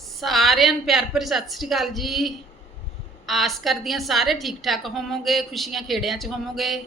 ਸਾਰਿਆਂ ਨੂੰ ਪਿਆਰ ਭਰੀ ਸਤਿ ਸ੍ਰੀ ਅਕਾਲ ਜੀ। ਆਸ ਕਰਦੀ ਹਾਂ ਸਾਰੇ ਠੀਕ ਠਾਕ ਹੋਵੋਗੇ, ਖੁਸ਼ੀਆਂ ਖੇੜਿਆਂ 'ਚ ਹੋਵੋਗੇ,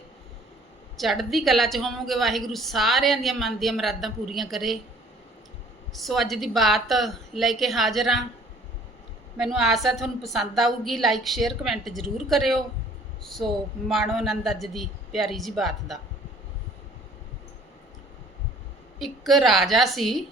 ਚੜ੍ਹਦੀ ਕਲਾ 'ਚ ਹੋਵੋਗੇ, ਵਾਹਿਗੁਰੂ ਸਾਰਿਆਂ ਦੀਆਂ ਮਨ ਦੀਆਂ ਮੁਰਾਦਾਂ ਪੂਰੀਆਂ ਕਰੇ। ਸੋ ਅੱਜ ਦੀ ਬਾਤ ਲੈ ਕੇ ਹਾਜ਼ਰ ਹਾਂ। ਮੈਨੂੰ ਆਸ ਹੈ ਤੁਹਾਨੂੰ ਪਸੰਦ ਆਊਗੀ ਲਾਈਕ ਸ਼ੇਅਰ ਕਮੈਂਟ ਜ਼ਰੂਰ ਕਰਿਓ। ਸੋ ਮਾਣੋ ਆਨੰਦ ਅੱਜ ਦੀ ਪਿਆਰੀ ਜੀ ਬਾਤ ਦਾ। ਇੱਕ ਰਾਜਾ ਸੀ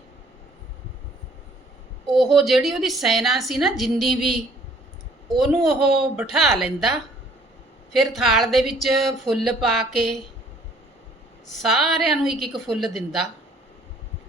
ਉਹ ਜਿਹੜੀ ਉਹਦੀ ਸੈਨਾ ਸੀ ਨਾ, ਜਿੰਨੀ ਵੀ, ਉਹਨੂੰ ਉਹ ਬਿਠਾ ਲੈਂਦਾ। ਫਿਰ ਥਾਲ ਦੇ ਵਿੱਚ ਫੁੱਲ ਪਾ ਕੇ ਸਾਰਿਆਂ ਨੂੰ ਇੱਕ ਇੱਕ ਫੁੱਲ ਦਿੰਦਾ।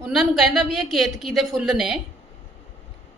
ਉਹਨਾਂ ਨੂੰ ਕਹਿੰਦਾ ਵੀ ਇਹ ਕੇਤਕੀ ਦੇ ਫੁੱਲ ਨੇ,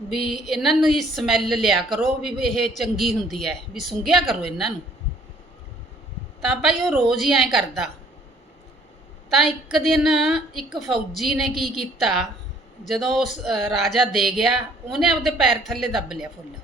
ਵੀ ਇਹਨਾਂ ਨੂੰ ਹੀ ਸਮੈਲ ਲਿਆ ਕਰੋ ਵੀ ਇਹ ਚੰਗੀ ਹੁੰਦੀ ਹੈ, ਵੀ ਸੁੰਘਿਆ ਕਰੋ ਇਹਨਾਂ ਨੂੰ। ਤਾਂ ਭਾਈ ਉਹ ਰੋਜ਼ ਹੀ ਐਂ ਕਰਦਾ। ਤਾਂ ਇੱਕ ਦਿਨ ਇੱਕ ਫੌਜੀ ਨੇ ਕੀ ਕੀਤਾ ਜਦੋਂ ਉਸ ਰਾਜਾ ਦੇ ਗਿਆ, ਉਹਨੇ ਆਪਦੇ ਪੈਰ ਥੱਲੇ ਦੱਬ ਲਿਆ ਫੁੱਲ।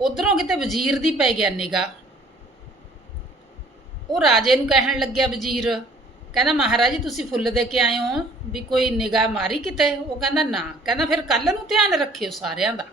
ਉਧਰੋਂ ਕਿਤੇ ਵਜ਼ੀਰ ਦੀ ਪੈ ਗਿਆ ਨਿਗਾ ਉਹ ਰਾਜੇ ਨੂੰ ਕਹਿਣ ਲੱਗਿਆ, ਵਜ਼ੀਰ, ਕਹਿੰਦਾ, ਮਹਾਰਾਜ ਜੀ, ਤੁਸੀਂ ਫੁੱਲ ਦੇ ਕੇ ਆਏ ਹੋ, ਵੀ ਕੋਈ ਨਿਗਾ ਮਾਰੀ ਕਿਤੇ? ਉਹ ਕਹਿੰਦਾ, ਨਾ। ਕਹਿੰਦਾ, ਫਿਰ ਕੱਲ ਨੂੰ ਧਿਆਨ ਰੱਖਿਓ ਸਾਰਿਆਂ ਦਾ।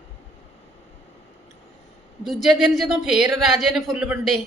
ਦੂਜੇ ਦਿਨ ਜਦੋਂ ਫੇਰ ਰਾਜੇ ਨੇ ਫੁੱਲ ਵੰਡੇ,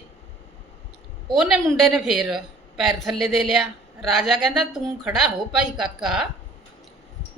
ਉਹਨੇ ਮੁੰਡੇ ਨੇ ਫੇਰ ਪੈਰ ਥੱਲੇ ਦੇ ਲਿਆ। ਰਾਜਾ ਕਹਿੰਦਾ, ਤੂੰ ਖੜਾ ਹੋ ਭਾਈ ਕਾਕਾ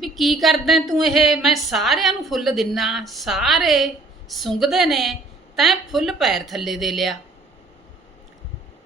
ਵੀ ਕੀ ਕਰਦਾ ਤੂੰ ਇਹ? ਮੈਂ ਸਾਰਿਆਂ ਨੂੰ ਫੁੱਲ ਦਿੰਨਾ, ਸਾਰੇ ਸੁੰਘਦੇ ਨੇ, ਤੈਂ ਫੁੱਲ ਪੈਰ ਥੱਲੇ ਦੇ ਲਿਆ।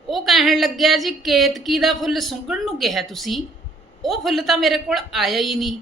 ਉਹ ਕਹਿਣ ਲੱਗਿਆ ਜੀ, ਕੇਤਕੀ ਦਾ ਫੁੱਲ ਸੁੰਘਣ ਨੂੰ ਕਿਹਾ ਤੁਸੀਂ? ਉਹ ਫੁੱਲ ਤਾਂ ਮੇਰੇ ਕੋਲ ਆਇਆ ਹੀ ਨਹੀਂ।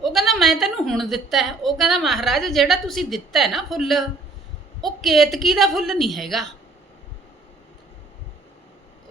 ਉਹ ਕਹਿੰਦਾ, ਮੈਂ ਤੈਨੂੰ ਹੁਣ ਦਿੱਤਾ ਉਹ ਕਹਿੰਦਾ, ਮਹਾਰਾਜ, ਜਿਹੜਾ ਤੁਸੀਂ ਦਿੱਤਾ ਹੈ ਨਾ ਫੁੱਲ, ਉਹ ਕੇਤਕੀ ਦਾ ਫੁੱਲ ਨਹੀਂ ਹੈਗਾ।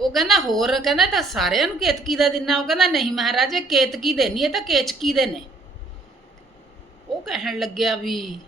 ਉਹ ਕਹਿੰਦਾ, ਹੋਰ ਕਹਿੰਦਾ, ਤਾਂ ਸਾਰਿਆਂ ਨੂੰ ਕੇਤਕੀ ਦਾ ਦਿਨਾ। ਉਹ ਕਹਿੰਦਾ, ਨਹੀਂ ਮਹਾਰਾਜ ਇਹ ਕੇਤਕੀ ਦੇ ਨਹੀਂ ਇਹ ਤਾਂ ਕੇਚਕੀ ਦੇ ਨੇ। ਉਹ ਕਹਿਣ ਲੱਗਿਆ ਵੀ,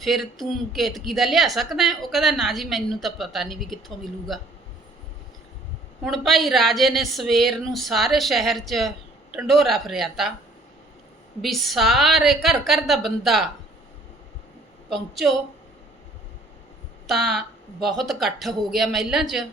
ਫਿਰ ਤੂੰ ਕੇਤਕੀ ਦਾ ਲਿਆ ਸਕਦਾ ਹੈ? ਉਹ ਕਹਿੰਦਾ, ਨਾ ਜੀ, ਮੈਨੂੰ ਤਾਂ ਪਤਾ ਨਹੀਂ ਵੀ ਕਿੱਥੋਂ ਮਿਲੂਗਾ। ਹੁਣ ਭਾਈ ਰਾਜੇ ਨੇ ਸਵੇਰ ਨੂੰ ਸਾਰੇ ਸ਼ਹਿਰ 'ਚ ਢੰਡੋਰਾ ਫਰਿਆ ਤਾ ਵੀ ਸਾਰੇ ਘਰ ਘਰ ਦਾ ਬੰਦਾ ਪਹੁੰਚੋ। ਤਾਂ ਬਹੁਤ ਇਕੱਠ ਹੋ ਗਿਆ ਮਹਿਲਾਂ 'ਚ।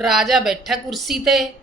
ਰਾਜਾ ਬੈਠਾ ਕੁਰਸੀ ਤੇ।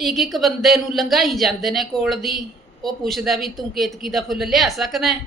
ਇੱਕ ਇੱਕ ਬੰਦੇ ਨੂੰ ਲੰਘਾਈ ਜਾਂਦੇ ਨੇ ਕੋਲ ਦੀ। ਉਹ ਪੁੱਛਦਾ ਵੀ, ਤੂੰ ਕੇਤਕੀ ਦਾ ਫੁੱਲ ਲਿਆ ਸਕਦਾ ਹੈ?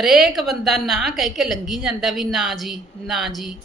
ਹਰੇਕ ਬੰਦਾ ਨਾ ਕਹਿ ਕੇ ਲੰਘੀ ਜਾਂਦਾ ਵੀ, ਨਾ ਜੀ ਨਾ ਜੀ।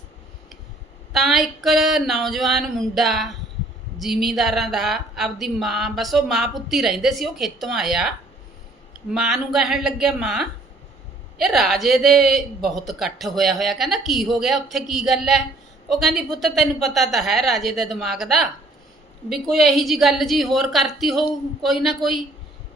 ਤਾਂ ਇੱਕ ਨੌਜਵਾਨ ਮੁੰਡਾ ਜ਼ਿਮੀਂਦਾਰਾਂ ਦਾ, ਆਪਦੀ ਮਾਂ, ਬਸ ਉਹ ਮਾਂ ਪੁੱਤੀ ਰਹਿੰਦੇ ਸੀ, ਉਹ ਖੇਤੋਂ ਆਇਆ। ਮਾਂ ਨੂੰ ਕਹਿਣ ਲੱਗਿਆ, ਮਾਂ, ਇਹ ਰਾਜੇ ਦੇ ਬਹੁਤ ਇਕੱਠ ਹੋਇਆ ਹੋਇਆ ਕਹਿੰਦਾ, ਕੀ ਹੋ ਗਿਆ? ਉੱਥੇ ਕੀ ਗੱਲ ਹੈ? ਉਹ ਕਹਿੰਦੀ, ਪੁੱਤ, ਤੈਨੂੰ ਪਤਾ ਤਾਂ ਹੈ ਰਾਜੇ ਦੇ ਦਿਮਾਗ ਦਾ ਵੀ ਕੋਈ ਇਹੀ ਜੀ ਗੱਲ ਜੀ ਹੋਰ ਕਰਤੀ ਹੋਊ, ਕੋਈ ਨਾ ਕੋਈ।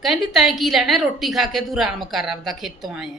ਕਹਿੰਦੀ, ਤੈਂ ਕੀ ਲੈਣਾ, ਰੋਟੀ ਖਾ ਕੇ ਤੂੰ ਆਰਾਮ ਕਰ, ਆਪਦਾ ਖੇਤੋਂ ਆਇਆ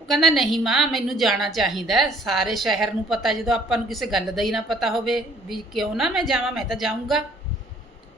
ਉਹ ਕਹਿੰਦਾ, ਨਹੀਂ ਮਾਂ, ਮੈਨੂੰ ਜਾਣਾ ਚਾਹੀਦਾ ਸਾਰੇ ਸ਼ਹਿਰ ਨੂੰ ਪਤਾ, ਜਦੋਂ ਆਪਾਂ ਨੂੰ ਕਿਸੇ ਗੱਲ ਦਾ ਹੀ ਨਾ ਪਤਾ ਹੋਵੇ ਵੀ ਕਿਉਂ ਨਾ ਮੈਂ ਜਾਵਾਂ, ਮੈਂ ਤਾਂ ਜਾਊਂਗਾ।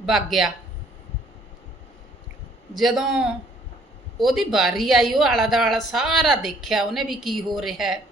ਵਗ ਗਿਆ। ਜਦੋਂ ਉਹਦੀ ਵਾਰੀ ਆਈ, ਉਹ ਆਲਾ ਦਾਲਾ ਸਾਰਾ ਦੇਖਿਆ, ਉਹਨੇ ਵੀ ਕੀ ਹੋ ਰਿਹਾ ਹੈ।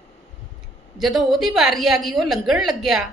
ਜਦੋਂ ਉਹਦੀ ਵਾਰੀ ਆ ਗਈ, ਉਹ ਲੰਘਣ ਲੱਗਿਆ।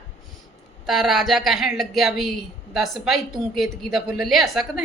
ਤਾਂ ਰਾਜਾ ਕਹਿਣ ਲੱਗਿਆ ਵੀ, ਦੱਸ ਭਾਈ, ਤੂੰ ਕੇਤਕੀ ਦਾ ਫੁੱਲ ਲਿਆ ਸਕਦਾ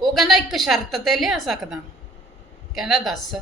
ਉਹ ਕਹਿੰਦਾ, ਇੱਕ ਸ਼ਰਤ ਤੇ ਲਿਆ ਸਕਦਾ। ਕਹਿੰਦਾ, ਦੱਸ।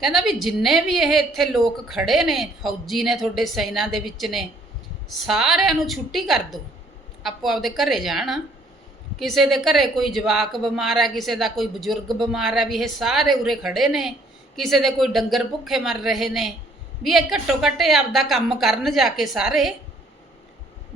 ਕਹਿੰਦਾ ਵੀ, ਜਿੰਨੇ ਵੀ ਇਹ ਇੱਥੇ ਲੋਕ ਖੜੇ ਨੇ, ਫੌਜੀ ਨੇ, ਤੁਹਾਡੇ ਸੈਨਾ ਦੇ ਵਿੱਚ ਨੇ, ਸਾਰਿਆਂ ਨੂੰ ਛੁੱਟੀ ਕਰ ਦਿਓ ਆਪੋ ਆਪਦੇ ਘਰੇ ਜਾਣ। ਕਿਸੇ ਦੇ ਘਰੇ ਕੋਈ ਜਵਾਕ ਬਿਮਾਰ ਹੈ, ਕਿਸੇ ਦਾ ਕੋਈ ਬਜ਼ੁਰਗ ਬਿਮਾਰ ਹੈ, ਵੀ ਇਹ ਸਾਰੇ ਉਰੇ ਖੜੇ ਨੇ। ਕਿਸੇ ਦੇ ਕੋਈ ਡੰਗਰ ਭੁੱਖੇ ਮਰ ਰਹੇ ਨੇ, ਵੀ ਇਹ ਘੱਟੋ ਘੱਟ ਆਪਦਾ ਕੰਮ ਕਰਨ ਜਾ ਕੇ ਸਾਰੇ,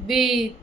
ਵੀ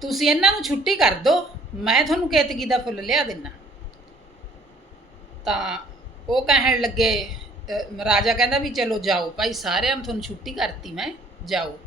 ਤੁਸੀਂ ਇਹਨਾਂ ਨੂੰ ਛੁੱਟੀ ਕਰ ਦਿਓ ਮੈਂ ਤੁਹਾਨੂੰ ਕੇਤਕੀ ਦਾ ਫੁੱਲ ਲਿਆ ਦਿੰਨਾ। ਤਾਂ ਉਹ ਕਹਿਣ ਲੱਗੇ ਰਾਜਾ ਕਹਿੰਦਾ ਵੀ ਚਲੋ ਜਾਓ ਭਾਈ, ਸਾਰਿਆਂ ਨੂੰ ਤੁਹਾਨੂੰ ਛੁੱਟੀ ਕਰਤੀ ਮੈਂ, ਜਾਓ।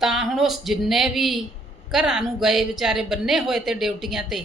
ਤਾਂ ਹੁਣ ਉਸ ਜਿੰਨੇ ਵੀ ਘਰਾਂ ਨੂੰ ਗਏ ਵਿਚਾਰੇ ਬੰਨੇ ਹੋਏ ਤੇ ਡਿਊਟੀਆਂ ਤੇ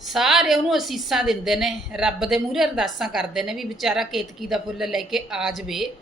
ਸਾਰੇ ਉਹਨੂੰ ਅਸੀਸਾਂ ਦਿੰਦੇ ਨੇ, ਰੱਬ ਦੇ ਮੂਹਰੇ ਅਰਦਾਸਾਂ ਕਰਦੇ ਨੇ ਵੀ ਵਿਚਾਰਾ ਕੇਤਕੀ ਦਾ ਫੁੱਲ ਲੈ ਕੇ ਆ ਜਵੇ।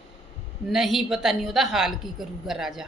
ਨਹੀਂ, ਪਤਾ ਨਹੀਂ ਉਹਦਾ ਹਾਲ ਕੀ ਕਰੂਗਾ ਰਾਜਾ।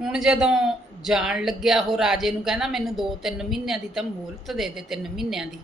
ਹੁਣ ਜਦੋਂ ਜਾਣ ਲੱਗਿਆ ਉਹ ਰਾਜੇ ਨੂੰ ਕਹਿੰਦਾ, ਮੈਨੂੰ 2-3 ਮਹੀਨਿਆਂ ਦੀ ਤਾਂ ਮੋਹਲਤ ਦੇ ਦੇ 3 ਮਹੀਨਿਆਂ ਦੀ।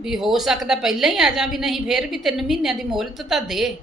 ਵੀ ਹੋ ਸਕਦਾ ਪਹਿਲਾਂ ਹੀ ਆ ਜਾ, ਵੀ ਨਹੀਂ ਫੇਰ ਵੀ 3 ਮਹੀਨਿਆਂ ਦੀ ਮੋਹਲਤ ਤਾਂ ਦੇ।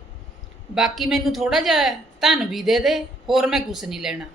ਬਾਕੀ ਮੈਨੂੰ ਥੋੜਾ ਜਿਹਾ ਧਨ ਵੀ ਦੇ ਦੇ, ਹੋਰ ਮੈਂ ਕੁਝ ਨਹੀਂ ਲੈਣਾ।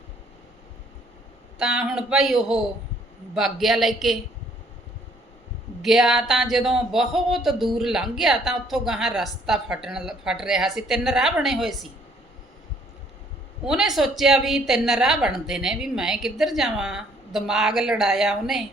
ਤਾਂ ਹੁਣ ਭਾਈ ਉਹ ਬਾਗਿਆ ਲੈ ਕੇ ਗਿਆ ਤਾਂ ਜਦੋਂ ਬਹੁਤ ਦੂਰ ਲੰਘ ਗਿਆ ਤਾਂ ਉੱਥੋਂ ਗਾਹਾਂ ਰਸਤਾ ਫਟਣ ਫਟ ਰਿਹਾ ਸੀ, ਤਿੰਨ ਰਾਹ ਬਣੇ ਹੋਏ ਸੀ। ਉਹਨੇ ਸੋਚਿਆ ਵੀ ਤਿੰਨ ਰਾਹ ਬਣਦੇ ਨੇ ਵੀ ਮੈਂ ਕਿੱਧਰ ਜਾਵਾਂ, ਦਿਮਾਗ ਲੜਾਇਆ ਉਹਨੇ।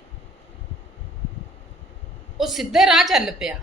ਉਹ ਸਿੱਧੇ ਰਾਹ ਚੱਲ ਪਿਆ।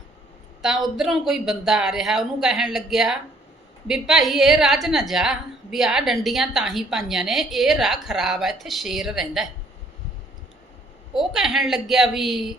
ਤਾਂ ਉਧਰੋਂ ਕੋਈ ਬੰਦਾ ਆ ਰਿਹਾ, ਉਹਨੂੰ ਕਹਿਣ ਲੱਗਿਆ ਵੀ ਭਾਈ ਇਹ ਰਾਹ 'ਚ ਨਾ ਜਾ, ਵੀ ਆਹ ਡੰਡੀਆਂ ਤਾਂ ਹੀ ਪਾਈਆਂ ਨੇ, ਇਹ ਰਾਹ ਖਰਾਬ ਆ, ਇੱਥੇ ਸ਼ੇਰ ਰਹਿੰਦਾ ਉਹ ਕਹਿਣ ਲੱਗਿਆ ਵੀ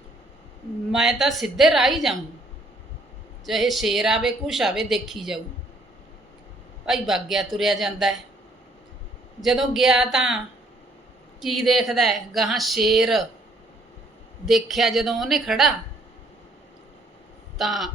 ਮੈਂ ਤਾਂ ਸਿੱਧੇ ਰਾਹ ਹੀ ਜਾਊਂ, ਚਾਹੇ ਸ਼ੇਰ ਆਵੇ, ਕੁਛ ਆਵੇ, ਦੇਖੀ ਜਾਊ। ਭਾਈ ਬਾਗਿਆ ਤੁਰਿਆ ਜਾਂਦਾ ਹੈ। ਜਦੋਂ ਗਿਆ ਤਾਂ ਕੀ ਦੇਖਦਾ ਹੈ? ਗਾਹਾਂ ਸ਼ੇਰ ਦੇਖਿਆ ਜਦੋਂ ਉਹਨੇ ਖੜਾ ਤਾਂ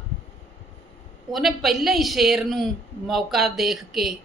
ਉਹਨੇ ਪਹਿਲਾਂ ਹੀ ਸ਼ੇਰ ਨੂੰ ਮੌਕਾ ਦੇਖ ਕੇ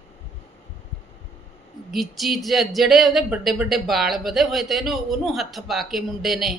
ਗਿੱਚੀ 'ਚ ਜਿਹੜੇ ਉਹਦੇ ਵੱਡੇ ਵੱਡੇ ਵਾਲ ਵਧੇ ਹੋਏ ਤੇ ਇਹਨੂੰ ਉਹਨੂੰ ਹੱਥ ਪਾ ਕੇ ਮੁੰਡੇ ਨੇ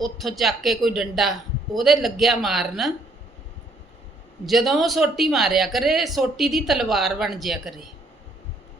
ਉੱਥੋਂ ਚੱਕ ਕੇ ਕੋਈ ਡੰਡਾ ਉਹਦੇ ਲੱਗਿਆ ਮਾਰਨ, ਜਦੋਂ ਉਹ ਸੋਟੀ ਮਾਰਿਆ ਕਰੇ, ਸੋਟੀ ਦੀ ਤਲਵਾਰ ਬਣ ਜਿਆ ਕਰੇ।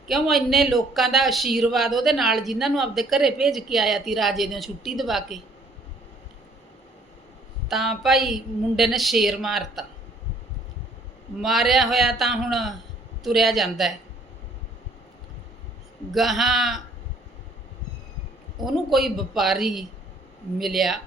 ਕਿਉਂ ਇੰਨੇ ਲੋਕਾਂ ਦਾ ਆਸ਼ੀਰਵਾਦ ਉਹਦੇ ਨਾਲ ਜਿਨ੍ਹਾਂ ਨੂੰ ਆਪਦੇ ਘਰੇ ਭੇਜ ਕੇ ਆਇਆ ਤੀ ਰਾਜੇ ਦੀਆਂ ਛੁੱਟੀ ਦਵਾ ਕੇ? ਤਾਂ ਭਾਈ ਮੁੰਡੇ ਨੇ ਸ਼ੇਰ ਮਾਰਤਾ। ਮਾਰਿਆ ਹੋਇਆ ਤਾਂ ਹੁਣ ਤੁਰਿਆ ਜਾਂਦਾ ਹੈ। ਗਾਹਾਂ ਉਹਨੂੰ ਕੋਈ ਵਪਾਰੀ ਮਿਲਿਆ।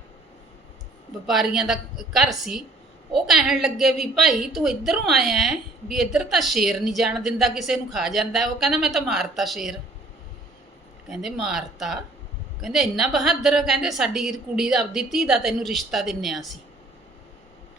ਵਪਾਰੀਆਂ ਦਾ ਘਰ ਸੀ। ਉਹ ਕਹਿਣ ਲੱਗੇ ਵੀ ਭਾਈ ਤੂੰ ਇੱਧਰੋਂ ਆਇਆ ਹੈ ਵੀ ਇੱਧਰ ਤਾਂ ਸ਼ੇਰ ਨਹੀਂ ਜਾਣ ਦਿੰਦਾ, ਕਿਸੇ ਨੂੰ ਖਾ ਜਾਂਦਾ ਉਹ ਕਹਿੰਦਾ, ਮੈਂ ਤਾਂ ਮਾਰਤਾ ਸ਼ੇਰ। ਕਹਿੰਦੇ, ਮਾਰਤਾ? ਕਹਿੰਦੇ ਇੰਨਾ ਬਹਾਦਰ, ਕਹਿੰਦੇ ਸਾਡੀ ਕੁੜੀ ਦਾ, ਆਪਦੀ ਧੀ ਦਾ ਤੈਨੂੰ ਰਿਸ਼ਤਾ ਦਿੰਨੇ ਆ ਸੀ।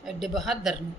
ਐਡੇ ਬਹਾਦਰ ਨੂੰ।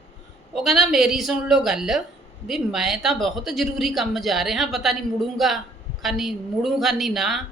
ਉਹ ਕਹਿੰਦਾ, ਮੇਰੀ ਸੁਣ ਲਓ ਗੱਲ, ਵੀ ਮੈਂ ਤਾਂ ਬਹੁਤ ਜ਼ਰੂਰੀ ਕੰਮ ਜਾ ਰਿਹਾ, ਪਤਾ ਨਹੀਂ ਮੁੜੂੰਗਾ ਖਾਨੀ, ਮੁੜੂ ਖਾਨੀ ਨਾ।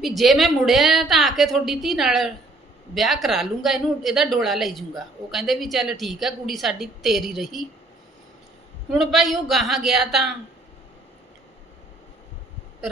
ਵੀ ਜੇ ਮੈਂ ਮੁੜਿਆ ਤਾਂ ਆ ਕੇ ਤੁਹਾਡੀ ਧੀ ਨਾਲ ਵਿਆਹ ਕਰਾ ਲੂੰਗਾ, ਇਹਨੂੰ, ਇਹਦਾ ਡੋਲਾ ਲੈ ਜੂੰਗਾ। ਉਹ ਕਹਿੰਦੇ ਵੀ ਚੱਲ ਠੀਕ ਆ, ਕੁੜੀ ਸਾਡੀ ਤੇਰੀ ਰਹੀ। ਹੁਣ ਭਾਈ ਉਹ ਗਾਹਾਂ ਗਿਆ ਤਾਂ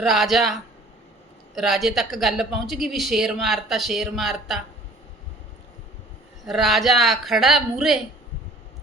ਰਾਜਾ ਰਾਜੇ ਤੱਕ ਗੱਲ ਪਹੁੰਚ ਗਈ ਵੀ ਸ਼ੇਰ ਮਾਰਤਾ ਸ਼ੇਰ ਮਾਰਤਾ। ਰਾਜਾ ਖੜਾ ਮੂਰੇ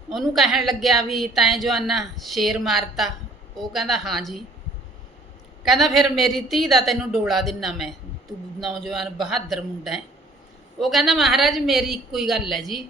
ਉਹਨੂੰ ਕਹਿਣ ਲੱਗਿਆ ਵੀ ਤੈਂ ਜਵਾਨਾ, ਸ਼ੇਰ ਮਾਰਤਾ। ਉਹ ਕਹਿੰਦਾ, ਹਾਂ ਜੀ। ਕਹਿੰਦਾ, ਫਿਰ ਮੇਰੀ ਧੀ ਦਾ ਤੈਨੂੰ ਡੋਲਾ ਦਿੰਨਾ ਮੈਂ। ਤੂੰ ਨੌਜਵਾਨ ਬਹਾਦਰ ਮੁੰਡਾ ਹੈ। ਉਹ ਕਹਿੰਦਾ, ਮਹਾਰਾਜ, ਮੇਰੀ ਇੱਕੋ ਹੀ ਗੱਲ ਹੈ ਜੀ।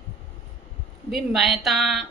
ਵੀ ਮੈਂ ਤਾਂ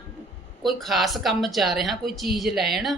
ਕੋਈ ਖਾਸ ਕੰਮ 'ਚ ਆ ਰਿਹਾ, ਕੋਈ ਚੀਜ਼ ਲੈਣ।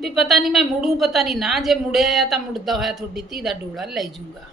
ਵੀ ਪਤਾ ਨਹੀਂ ਮੈਂ ਮੁੜੂ, ਪਤਾ ਨਹੀਂ ਨਾ, ਜੇ ਮੁੜਿਆ ਆ ਤਾਂ ਮੁੜਦਾ ਹੋਇਆ ਤੁਹਾਡੀ ਧੀ ਦਾ ਡੋਲਾ ਲੈ ਜੂੰਗਾ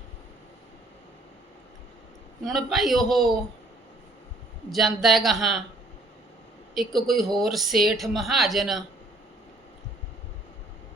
ਹੁਣ ਭਾਈ ਉਹ ਜਾਂਦਾ ਹੈ ਗਾਹਾਂ ਇੱਕ ਕੋਈ ਹੋਰ ਸੇਠ ਮਹਾਜਨ,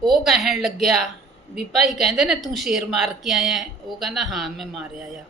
ਉਹ ਕਹਿਣ ਲੱਗਿਆ ਵੀ ਭਾਈ ਕਹਿੰਦੇ ਨੇ ਤੂੰ ਸ਼ੇਰ ਮਾਰ ਕੇ ਆਇਆ ਉਹ ਕਹਿੰਦਾ, ਹਾਂ, ਮੈਂ ਮਾਰਿਆ ਆ।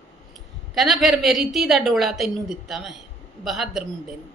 ਕਹਿੰਦਾ, ਫਿਰ ਮੇਰੀ ਧੀ ਦਾ ਡੋਲਾ ਤੈਨੂੰ ਦਿੱਤਾ ਮੈਂ, ਬਹਾਦਰ ਮੁੰਡੇ ਨੂੰ।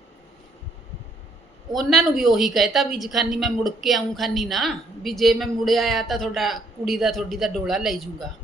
ਉਹਨਾਂ ਨੂੰ ਵੀ ਉਹੀ ਕਹਿਤਾ ਵੀ ਜਖਾਨੀ ਮੈਂ ਮੁੜ ਕੇ ਆਉਂ ਖਾਨੀ ਨਾ, ਵੀ ਜੇ ਮੈਂ ਮੁੜਿਆ ਆ ਤਾਂ ਤੁਹਾਡਾ ਕੁੜੀ ਦਾ ਤੁਹਾਡੀ ਦਾ ਡੋਲਾ ਲੈ ਜੂੰਗਾ।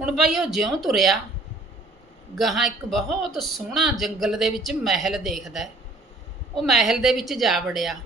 ਹੁਣ ਬਾਈ ਉਹ ਜਿਉਂ ਤੁਰਿਆ, ਗਾਹਾਂ ਇੱਕ ਬਹੁਤ ਸੋਹਣਾ ਜੰਗਲ ਦੇ ਵਿੱਚ ਮਹਿਲ ਦੇਖਦਾ ਹੈ। ਉਹ ਮਹਿਲ ਦੇ ਵਿੱਚ ਜਾ ਵੜਿਆ।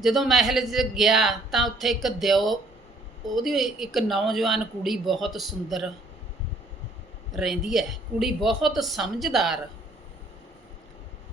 ਜਦੋਂ ਮਹਿਲ 'ਚ ਗਿਆ ਤਾਂ ਉੱਥੇ ਇੱਕ ਦਿਓ, ਉਹਦੀ ਇੱਕ ਨੌਜਵਾਨ ਕੁੜੀ ਬਹੁਤ ਸੁੰਦਰ ਰਹਿੰਦੀ ਹੈ, ਕੁੜੀ ਬਹੁਤ ਸਮਝਦਾਰ।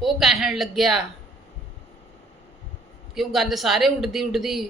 ਉਹ ਕਹਿਣ ਲੱਗਿਆ ਕਿਉਂ ਗੱਲ ਸਾਰੇ ਉੱਡਦੀ ਉੱਡਦੀ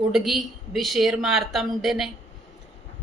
ਉੱਡ ਗਈ ਵੀ ਸ਼ੇਰ ਮਾਰਤਾ ਮੁੰਡੇ ਨੇ।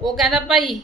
ਉਹ ਕਹਿੰਦਾ, ਭਾਈ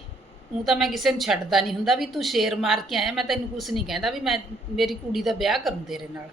ਉਹ ਤਾਂ ਮੈਂ ਕਿਸੇ ਨੂੰ ਛੱਡਦਾ ਨਹੀਂ ਹੁੰਦਾ ਵੀ ਤੂੰ ਸ਼ੇਰ ਮਾਰ ਕੇ ਆਇਆ, ਮੈਂ ਤੈਨੂੰ ਕੁਝ ਨਹੀਂ ਕਹਿੰਦਾ ਵੀ ਮੈਂ, ਮੇਰੀ ਕੁੜੀ ਦਾ ਵਿਆਹ ਕਰੂੰ ਤੇਰੇ ਨਾਲ।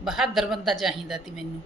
ਬਹਾਦਰ ਬੰਦਾ ਚਾਹੀਦਾ ਤੀ ਮੈਨੂੰ।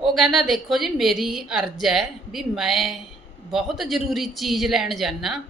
ਉਹ ਕਹਿੰਦਾ, ਦੇਖੋ ਜੀ, ਮੇਰੀ ਅਰਜ਼ ਹੈ ਵੀ ਮੈਂ ਬਹੁਤ ਜ਼ਰੂਰੀ ਚੀਜ਼ ਲੈਣ ਜਾਣਾ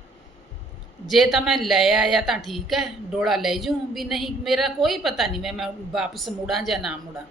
ਜੇ ਤਾਂ ਮੈਂ ਲੈ ਆਇਆ ਤਾਂ ਠੀਕ ਹੈ, ਡੋਲਾ ਲੈ ਜੂ ਵੀ ਨਹੀਂ, ਮੇਰਾ ਕੋਈ ਪਤਾ ਨਹੀਂ ਮੈਂ ਮੈਂ ਵਾਪਸ ਮੁੜਾਂ ਜਾਂ ਨਾ ਮੁੜਾਂ।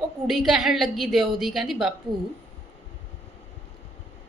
ਉਹ ਕੁੜੀ ਕਹਿਣ ਲੱਗੀ ਦਿਓ ਦੀ, ਕਹਿੰਦੀ, ਬਾਪੂ,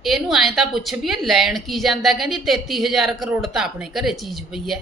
ਇਹਨੂੰ ਐਂ ਤਾਂ ਪੁੱਛ ਵੀ ਇਹ ਲੈਣ ਕੀ ਜਾਂਦਾ, ਕਹਿੰਦੀ 33000 ਕਰੋੜ ਤਾਂ ਆਪਣੇ ਘਰੇ ਚੀਜ਼ ਪਈ ਐ।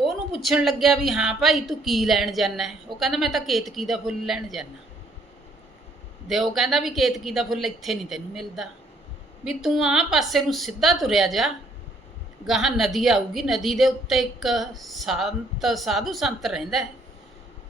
ਉਹਨੂੰ ਪੁੱਛਣ ਲੱਗਿਆ ਵੀ, ਹਾਂ ਭਾਈ, ਤੂੰ ਕੀ ਲੈਣ ਜਾਣਾ ਉਹ ਕਹਿੰਦਾ, ਮੈਂ ਤਾਂ ਕੇਤਕੀ ਦਾ ਫੁੱਲ ਲੈਣ ਜਾਣਾ ਦਿਓ ਕਹਿੰਦਾ ਵੀ, ਕੇਤਕੀ ਦਾ ਫੁੱਲ ਇੱਥੇ ਨਹੀਂ ਤੈਨੂੰ ਮਿਲਦਾ। ਵੀ ਤੂੰ ਆਹ ਪਾਸੇ ਨੂੰ ਸਿੱਧਾ ਤੁਰਿਆ ਜਾ। ਗਾਹਾਂ ਨਦੀ ਆਊਗੀ, ਨਦੀ ਦੇ ਉੱਤੇ ਇੱਕ ਸੰਤ, ਸਾਧੂ ਸੰਤ ਰਹਿੰਦਾ ਹੈ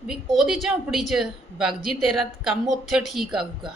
ਵੀ ਉਹਦੀ ਝੌਂਪੜੀ 'ਚ ਵਗ ਜੀ, ਤੇਰਾ ਕੰਮ ਉੱਥੇ ਠੀਕ ਆਊਗਾ।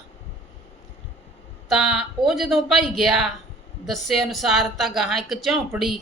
ਤਾਂ ਉਹ ਜਦੋਂ ਭਾਈ ਗਿਆ, ਦੱਸੇ ਅਨੁਸਾਰ ਤਾਂ ਗਾਹਾਂ ਇੱਕ ਝੌਂਪੜੀ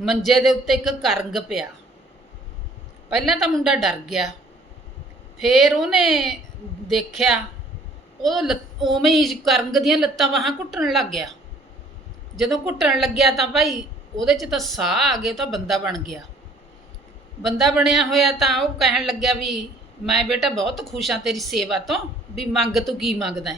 ਮੰਜੇ ਦੇ ਉੱਤੇ ਇੱਕ ਕਰੰਗ ਪਿਆ। ਪਹਿਲਾਂ ਤਾਂ ਮੁੰਡਾ ਡਰ ਗਿਆ। ਫੇਰ ਉਹਨੇ ਦੇਖਿਆ, ਉਹ ਲੱਤ- ਉਵੇਂ ਹੀ ਕਰੰਗ ਦੀਆਂ ਲੱਤਾਂ ਬਾਹਾਂ ਘੁੱਟਣ ਲੱਗ ਗਿਆ। ਜਦੋਂ ਘੁੱਟਣ ਲੱਗਿਆ ਤਾਂ ਭਾਈ ਉਹਦੇ 'ਚ ਤਾਂ ਸਾਹ ਆ ਗਿਆ ਤਾਂ ਬੰਦਾ ਬਣ ਗਿਆ। ਬੰਦਾ ਬਣਿਆ ਹੋਇਆ ਤਾਂ ਉਹ ਕਹਿਣ ਲੱਗਿਆ ਵੀ ਮੈਂ ਬੇਟਾ ਬਹੁਤ ਖੁਸ਼ ਹਾਂ ਤੇਰੀ ਸੇਵਾ ਤੋਂ, ਵੀ ਮੰਗ ਤੂੰ ਕੀ ਮੰਗਦਾ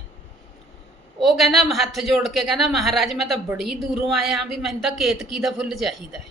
ਉਹ ਕਹਿੰਦਾ ਹੱਥ ਜੋੜ ਕੇ ਕਹਿੰਦਾ, ਮਹਾਰਾਜ, ਮੈਂ ਤਾਂ ਬੜੀ ਦੂਰੋਂ ਆਇਆ ਵੀ ਮੈਨੂੰ ਤਾਂ ਕੇਤਕੀ ਦਾ ਫੁੱਲ ਚਾਹੀਦਾ ਹੈ।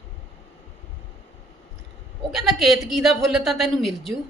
ਉਹ ਕਹਿੰਦਾ, ਕੇਤਕੀ ਦਾ ਫੁੱਲ ਤਾਂ ਤੈਨੂੰ ਮਿਲ ਜੂ।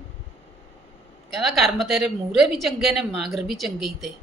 ਕਹਿੰਦਾ, ਕਰਮ ਤੇਰੇ ਮੂਰੇ ਵੀ ਚੰਗੇ ਨੇ, ਮਾਗਰ ਵੀ ਚੰਗੇ ਹੀ ਤੇ।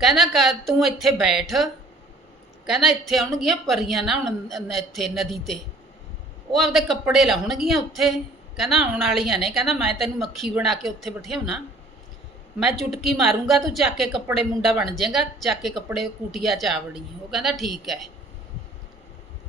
ਕਹਿੰਦਾ, ਕ- ਤੂੰ ਇੱਥੇ ਬੈਠ। ਕਹਿੰਦਾ, ਇੱਥੇ ਆਉਣਗੀਆਂ ਪਰੀਆਂ ਨਾ ਹੁਣ ਇੱਥੇ ਨਦੀ ਤੇ। ਉਹ ਆਪਦੇ ਕੱਪੜੇ ਲਾਉਣਗੀਆਂ ਉੱਥੇ, ਕਹਿੰਦਾ ਆਉਣ ਵਾਲੀਆਂ ਨੇ, ਕਹਿੰਦਾ ਮੈਂ ਤੈਨੂੰ ਮੱਖੀ ਬਣਾ ਕੇ ਉੱਥੇ ਬਿਠਾਉਣਾ। ਮੈਂ ਚੁਟਕੀ ਮਾਰੂੰਗਾ, ਤੂੰ ਚੱਕ ਕੇ ਕੱਪੜੇ ਮੁੰਡਾ ਬਣ ਜਾਏਗਾ, ਚੱਕ ਕੇ ਕੱਪੜੇ ਕੁਟੀਆ ਚਾਵੜੀ ਉਹ ਕਹਿੰਦਾ ਠੀਕ ਹੈ।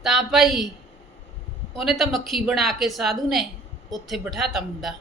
ਤਾਂ ਭਾਈ, ਉਹਨੇ ਤਾਂ ਮੱਖੀ ਬਣਾ ਕੇ ਸਾਧੂ ਨੇ, ਉੱਥੇ ਬਿਠਾਤਾ ਮੁੰਡਾ।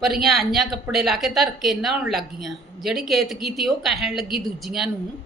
ਪਰੀਆਂ ਆਈਆਂ ਕੱਪੜੇ ਲਾ ਕੇ ਧਰ ਕੇ ਨਹਾਉਣ ਲੱਗੀਆਂ। ਜਿਹੜੀ ਕੇਤਕੀ ਤੀ ਉਹ ਕਹਿਣ ਲੱਗੀ ਦੂਜੀਆਂ ਨੂੰ,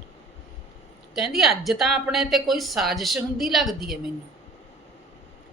ਕਹਿੰਦੀ ਅੱਜ ਤਾਂ ਆਪਣੇ ਤੇ ਕੋਈ ਸਾਜ਼ਿਸ਼ ਹੁੰਦੀ ਲੱਗਦੀ ਹੈ ਮੈਨੂੰ।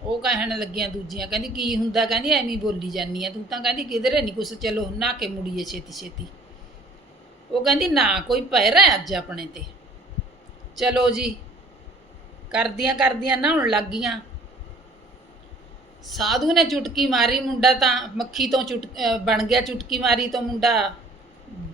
ਉਹ ਕਹਿਣ ਲੱਗੀਆਂ ਦੂਜੀਆਂ, ਕਹਿੰਦੀ ਕੀ ਹੁੰਦਾ? ਕਹਿੰਦੀ ਐਵੇਂ ਬੋਲੀ ਜਾਂਦੀ ਆ, ਤੂੰ ਤਾਂ ਕਹਿੰਦੀ ਕਿਧਰੇ ਨਹੀਂ ਕੁਛ, ਚਲੋ ਨਹਾ ਕੇ ਮੁੜੀਏ ਛੇਤੀ ਛੇਤੀ। ਉਹ ਕਹਿੰਦੀ ਨਾ, ਕੋਈ ਪੈਰ ਹੈ ਅੱਜ ਆਪਣੇ ਤੇ। ਚਲੋ ਜੀ, ਕਰਦੀਆਂ ਕਰਦੀਆਂ ਨਹਾਉਣ ਲੱਗ ਗਈਆਂ। ਸਾਧੂ ਨੇ ਚੁਟਕੀ ਮਾਰੀ, ਮੁੰਡਾ ਤਾਂ ਮੱਖੀ ਤੋਂ ਚੁਟ ਬਣ ਗਿਆ, ਚੁਟਕੀ ਮਾਰੀ ਤੋਂ ਮੁੰਡਾ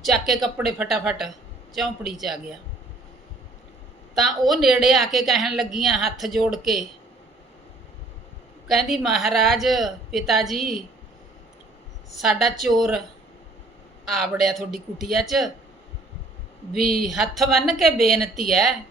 ਚੱਕ ਕੇ ਕੱਪੜੇ ਫਟਾਫਟ ਚੌਂਪੜੀ 'ਚ ਆ ਗਿਆ। ਤਾਂ ਉਹ ਨੇੜੇ ਆ ਕੇ ਕਹਿਣ ਲੱਗੀਆਂ, ਹੱਥ ਜੋੜ ਕੇ ਕਹਿੰਦੀ, ਮਹਾਰਾਜ, ਪਿਤਾ ਜੀ, ਸਾਡਾ ਚੋਰ ਆ ਵੜਿਆ ਤੁਹਾਡੀ ਕੁਟੀਆ 'ਚ ਵੀ ਹੱਥ ਬੰਨ ਕੇ ਬੇਨਤੀ ਹੈ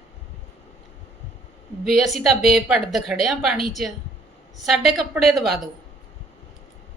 ਵੀ ਅਸੀਂ ਤਾਂ ਬੇਪੜਦ ਖੜਿਆ ਪਾਣੀ 'ਚ, ਸਾਡੇ ਕੱਪੜੇ ਦਵਾ ਦਿਓ।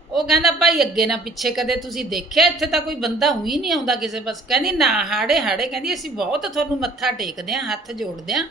ਉਹ ਕਹਿੰਦਾ, ਭਾਈ, ਅੱਗੇ ਨਾ ਪਿੱਛੇ ਕਦੇ ਤੁਸੀਂ ਦੇਖਿਆ, ਇੱਥੇ ਤਾਂ ਕੋਈ ਬੰਦਾ ਹੋਈ ਨਹੀਂ ਆਉਂਦਾ ਕਿਸੇ ਪਾਸ। ਕਹਿੰਦੀ, ਨਾ, ਹਾੜੇ ਹਾੜੇ। ਕਹਿੰਦੀ, ਅਸੀਂ ਬਹੁਤ ਤੁਹਾਨੂੰ ਮੱਥਾ ਟੇਕਦੇ ਆਂ, ਹੱਥ ਜੋੜਦੇ ਆਂ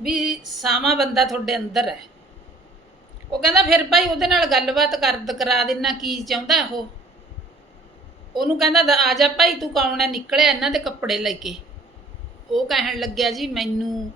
ਵੀ ਸਾਵਾ ਬੰਦਾ ਤੁਹਾਡੇ ਅੰਦਰ ਹੈ ਉਹ ਕਹਿੰਦਾ, ਫਿਰ ਭਾਈ ਉਹਦੇ ਨਾਲ ਗੱਲਬਾਤ ਕਰ, ਕਰਾ ਦੇਣਾ ਕੀ ਚਾਹੁੰਦਾ ਉਹ? ਉਹਨੂੰ ਕਹਿੰਦਾ, ਦ- ਆ ਜਾ ਭਾਈ, ਤੂੰ ਕੌਣ ਹੈ ਨਿਕਲਿਆ ਇਹਨਾਂ ਦੇ ਕੱਪੜੇ ਲੈ ਕੇ। ਉਹ ਕਹਿਣ ਲੱਗਿਆ ਜੀ, ਮੈਨੂੰ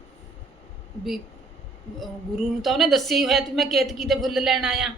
ਵੀ, ਅਹ, ਗੁਰੂ ਨੂੰ ਤਾਂ ਉਹਨੇ ਦੱਸਿਆ ਹੀ ਹੋਇਆ ਤੇ ਮੈਂ ਕੇਤਕੀ ਦੇ ਫੁੱਲ ਲੈਣ ਆਇਆ।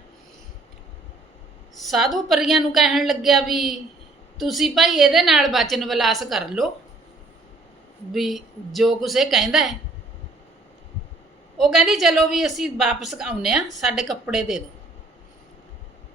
ਸਾਧੂ ਪਰੀਆਂ ਨੂੰ ਕਹਿਣ ਲੱਗਿਆ ਵੀ, ਤੁਸੀਂ ਭਾਈ ਇਹਦੇ ਨਾਲ ਬਚਨ ਵਿਲਾਸ ਕਰ ਲਓ, ਵੀ ਜੋ ਕੁਛ ਇਹ ਕਹਿੰਦਾ ਹੈ ਉਹ ਕਹਿੰਦੀ, ਚਲੋ ਵੀ ਅਸੀਂ ਵਾਪਸ ਆਉਨੇ ਆ ਸਾਡੇ ਕੱਪੜੇ ਦੇ ਦਿਓ।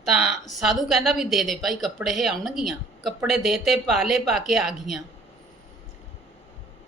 ਤਾਂ ਸਾਧੂ ਕਹਿੰਦਾ ਵੀ, ਦੇ ਦੇ ਭਾਈ, ਕੱਪੜੇ ਇਹ ਆਉਣਗੀਆਂ। ਕੱਪੜੇ ਦੇਤੇ ਪਾਲੇ ਪਾ ਕੇ ਆ ਗਈਆਂ।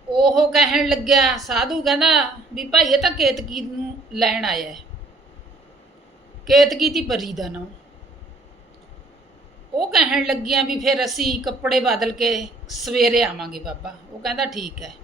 ਉਹ ਕਹਿਣ ਲੱਗਿਆ, ਸਾਧੂ ਕਹਿੰਦਾ, ਵੀ ਭਾਈ, ਇਹ ਤਾਂ ਕੇਤਕੀ ਨੂੰ ਲੈਣ ਆਇਆ ਹੈ। ਕੇਤਕੀ ਦੀ ਪਰੀ ਦਾ ਨਾਮ। ਉਹ ਕਹਿਣ ਲੱਗੀਆਂ ਵੀ, ਫਿਰ ਅਸੀਂ ਕੱਪੜੇ ਬਦਲ ਕੇ ਸਵੇਰੇ ਆਵਾਂਗੇ ਬਾਬਾ। ਉਹ ਕਹਿੰਦਾ, ਠੀਕ ਹੈ।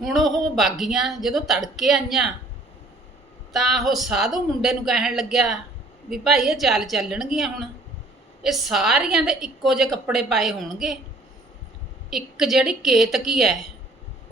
ਹੁਣ ਉਹ ਬਾਗੀਆਂ ਜਦੋਂ ਤੜਕੇ ਆਈਆਂ, ਤਾਂ ਉਹ ਸਾਧੂ ਮੁੰਡੇ ਨੂੰ ਕਹਿਣ ਲੱਗਿਆ ਵੀ ਭਾਈ ਇਹ ਚੱਲ ਚੱਲਣਗੀਆਂ ਹੁਣ। ਇਹ ਸਾਰੀਆਂ ਦੇ ਇੱਕੋ ਜਿਹੇ ਕੱਪੜੇ ਪਾਏ ਹੋਣਗੇ। ਇੱਕ ਜਿਹੜੀ ਕੇਤਕੀ ਹੈ,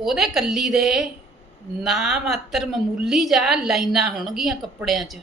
ਉਹਦੇ ਕੱਲੀ ਦੇ ਨਾ ਮਾਤਰ ਮਾਮੂਲੀ ਜਾਂ ਲਾਈਨਾਂ ਹੋਣਗੀਆਂ ਕੱਪੜਿਆਂ 'ਚ।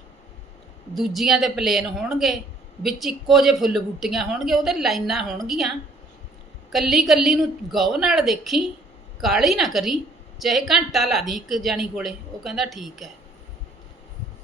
ਦੂਜੀਆਂ ਦੇ ਪਲੇਨ ਹੋਣਗੇ, ਵਿੱਚ ਇੱਕੋ ਜਿਹੇ ਫੁੱਲ ਬੂਟੀਆਂ ਹੋਣਗੇ, ਉਹਦੇ ਲਾਈਨਾਂ ਹੋਣਗੀਆਂ। ਕੱਲੀ ਕੱਲੀ ਨੂੰ ਗੌ ਨਾਲ ਦੇਖੀ, ਕਾਲੀ ਨਾ ਕਰੀ। ਚਾਹੇ ਘੰਟਾ ਲਾ ਦੀ ਇੱਕ ਜਾਣੀ ਕੋਲੇ, ਉਹ ਕਹਿੰਦਾ ਠੀਕ ਹੈ।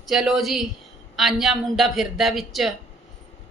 ਚਲੋ ਜੀ, ਆਈਆਂ ਮੁੰਡਾ ਫਿਰਦਾ ਵਿੱਚ,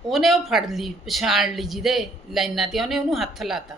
ਉਹਨੇ ਉਹ ਫੜ ਲਈ, ਪਛਾਣ ਲਈ ਜਿਹਦੇ ਲਾਈਨਾਂ ਤੇ, ਉਹਨੇ ਉਹਨੂੰ ਹੱਥ ਲਾਤਾ।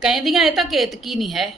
ਕਹਿੰਦੀਆਂ, ਇਹ ਤਾਂ ਕੇਤਕੀ ਨਹੀਂ ਹੈ।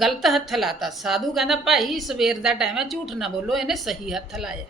ਗਲਤ ਹੱਥ ਲਾਤਾ। ਸਾਧੂ ਕਹਿੰਦਾ, ਭਾਈ, ਸਵੇਰ ਦਾ ਟਾਈਮ ਹੈ, ਝੂਠ ਨਾ ਬੋਲੋ, ਇਹਨੇ ਸਹੀ ਹੱਥ ਲਾਇਆ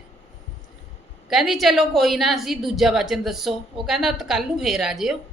ਕਹਿੰਦੀ, ਚਲੋ, ਕੋਈ ਨਾ, ਅਸੀਂ ਦੂਜਾ ਵਚਨ ਦੱਸੋ। ਉਹ ਕਹਿੰਦਾ ਕੱਲ ਨੂੰ ਫੇਰ ਆ ਜਿਓ।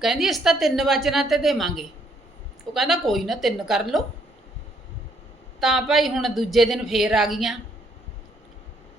ਕਹਿੰਦੀ ਇਸ ਤਾਂ ਤਿੰਨ ਵਚਨਾਂ ਤੇ ਦੇਵਾਂਗੇ। ਉਹ ਕਹਿੰਦਾ ਕੋਈ ਨਾ ਤਿੰਨ ਕਰ ਲਓ। ਤਾਂ ਭਾਈ ਹੁਣ ਦੂਜੇ ਦਿਨ ਫੇਰ ਆ ਗਈਆਂ।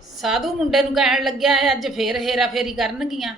ਸਾਧੂ ਮੁੰਡੇ ਨੂੰ ਕਹਿਣ ਲੱਗਿਆ ਇਹ ਅੱਜ ਫੇਰ ਹੇਰਾ ਫੇਰੀ ਕਰਨਗੀਆਂ।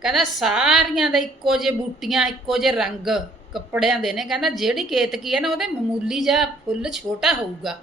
ਕਹਿੰਦਾ ਸਾਰੀਆਂ ਦਾ ਇੱਕੋ ਜੇ ਬੂਟੀਆਂ, ਇੱਕੋ ਜੇ ਰੰਗ ਕੱਪੜਿਆਂ ਦੇ ਨੇ। ਕਹਿੰਦਾ ਜਿਹੜੀ ਕੇਤਕੀ ਹੈ ਨਾ, ਉਹਦੇ ਮਾਮੂਲੀ ਜਿਹਾ ਫੁੱਲ ਛੋਟਾ ਹੋਊਗਾ।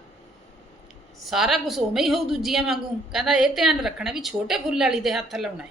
ਸਾਰਾ ਕੁਝ ਉਵੇਂ ਹੀ ਹੋਊ ਦੂਜੀਆਂ ਵਾਂਗੂ। ਕਹਿੰਦਾ ਇਹ ਧਿਆਨ ਰੱਖਣਾ ਵੀ ਛੋਟੇ ਫੁੱਲ ਵਾਲੀ ਦੇ ਹੱਥ ਲਾਉਣਾ ਹੈ।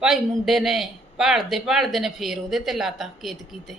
ਭਾਈ ਮੁੰਡੇ ਨੇ ਭਾਲਦੇ ਭਾਲਦੇ ਨੇ ਫੇਰ ਉਹਦੇ ਤੇ ਲਾਤਾ ਕੇਤਕੀ ਤੇ।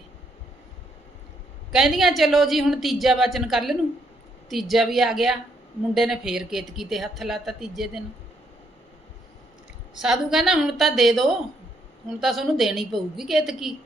ਕਹਿੰਦੀਆਂ, ਚਲੋ ਜੀ, ਹੁਣ ਤੀਜਾ ਵਚਨ ਕੱਲ ਨੂੰ ਤੀਜਾ ਵੀ ਆ ਗਿਆ। ਮੁੰਡੇ ਨੇ ਫੇਰ ਕੇਤਕੀ ਤੇ ਹੱਥ ਲਾਤਾ ਤੀਜੇ ਦਿਨ। ਸਾਧੂ ਕਹਿੰਦਾ, ਹੁਣ ਤਾਂ ਦੇ ਦੋ, ਹੁਣ ਤਾਂ ਤੁਹਾਨੂੰ ਦੇਣੀ ਪਊਗੀ ਕੇਤਕੀ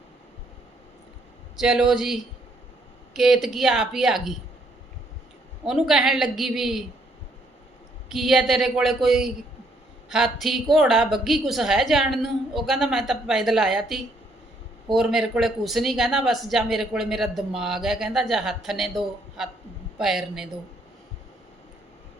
ਚਲੋ ਜੀ ਕੇਤਕੀ ਆਪ ਹੀ ਆ ਗਈ। ਉਹਨੂੰ ਕਹਿਣ ਲੱਗੀ ਵੀ, ਕੀ ਹੈ ਤੇਰੇ ਕੋਲੇ ਕੋਈ ਹਾਥੀ ਘੋੜਾ, ਬੱਗੀ ਕੁਛ ਹੈ ਜਾਣ ਨੂੰ? ਉਹ ਕਹਿੰਦਾ, ਮੈਂ ਤਾਂ ਪੈਦਲ ਆਇਆ ਤੀ। ਹੋਰ ਮੇਰੇ ਕੋਲੇ ਕੁਛ ਨਹੀਂ ਕਹਿੰਦਾ, ਬਸ ਜਾਂ ਮੇਰੇ ਕੋਲੇ ਮੇਰਾ ਦਿਮਾਗ ਹੈ, ਕਹਿੰਦਾ ਜਾਂ ਹੱਥ ਨੇ ਦੋ, ਹੱਥ, ਪੈਰ ਨੇ ਦੋ।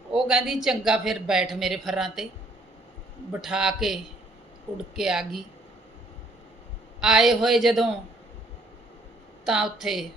ਉਹ ਕਹਿੰਦੀ, ਚੰਗਾ ਫਿਰ ਬੈਠ ਮੇਰੇ ਫਰਾਂ ਤੇ। ਬਿਠਾ ਕੇ ਉੜ ਕੇ ਆ ਗਈ। ਆਏ ਹੋਏ ਜਦੋਂ ਤਾਂ ਉੱਥੇ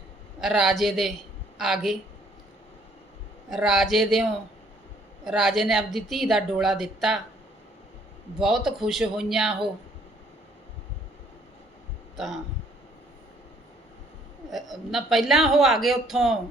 ਰਾਜੇ ਦੇ ਆ ਗਏ ਰਾਜੇ ਦਿਓ, ਰਾਜੇ ਨੇ ਆਪਦੀ ਧੀ ਦਾ ਡੋਲਾ ਦਿੱਤਾ। ਬਹੁਤ ਖੁਸ਼ ਹੋਈਆਂ ਉਹ। ਤਾਂ ਨਾ ਪਹਿਲਾਂ ਉਹ ਆ ਗਏ ਉੱਥੋਂ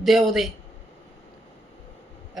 ਦਿਓ ਦੇ।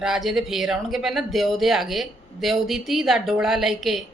ਰਾਜੇ ਦੇ ਫੇਰ ਆਉਣਗੇ ਪਹਿਲਾਂ, ਦਿਓ ਦੇ ਆ ਗਏ। ਦਿਓ ਦੀ ਧੀ ਦਾ ਡੋਲਾ ਲੈ ਕੇ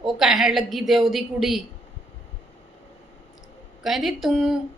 ਉਹ ਕਹਿਣ ਲੱਗੀ ਦਿਓ ਦੀ ਕੁੜੀ, ਕਹਿੰਦੀ ਤੂੰ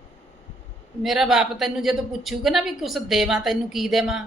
ਮੇਰਾ ਬਾਪ ਤੈਨੂੰ ਜਦੋਂ ਪੁੱਛੂਗਾ ਨਾ ਵੀ ਕੁਛ ਦੇਵਾਂ ਤੈਨੂੰ ਕੀ ਦੇਵਾਂ,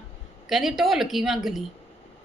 ਕਹਿੰਦੀ ਢੋਲਕੀ ਵਾਂਗ ਲਈ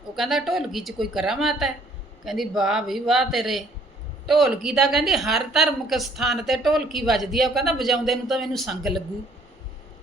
ਉਹ ਕਹਿੰਦਾ ਢੋਲਕੀ 'ਚ ਕੋਈ ਕਰਾਮਾਤ ਹੈ? ਕਹਿੰਦੀ ਵਾਹ ਵੀ ਵਾਹ ਤੇਰੇ। ਢੋਲਕੀ ਦਾ ਕਹਿੰਦੀ ਹਰ ਧਾਰਮਿਕ ਸਥਾਨ ਤੇ ਢੋਲਕੀ ਵੱਜਦੀ ਆ, ਉਹ ਕਹਿੰਦਾ ਵਜਾਉਂਦੇ ਨੂੰ ਤਾਂ ਮੈਨੂੰ ਸੰਗ ਲੱਗੂ।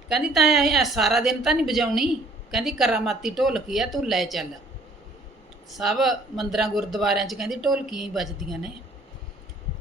ਕਹਿੰਦੀ ਤਾਂ ਐ, ਸਾਰਾ ਦਿਨ ਤਾਂ ਨਹੀਂ ਵਜਾਉਣੀ। ਕਹਿੰਦੀ ਕਰਾਮਾਤੀ ਢੋਲਕੀ ਆ, ਤੂੰ ਲੈ ਚੱਲ। ਸਭ ਮੰਦਰਾਂ ਗੁਰਦੁਆਰਿਆਂ 'ਚ ਕਹਿੰਦੀ ਢੋਲਕੀਆਂ ਹੀ ਵੱਜਦੀਆਂ ਨੇ।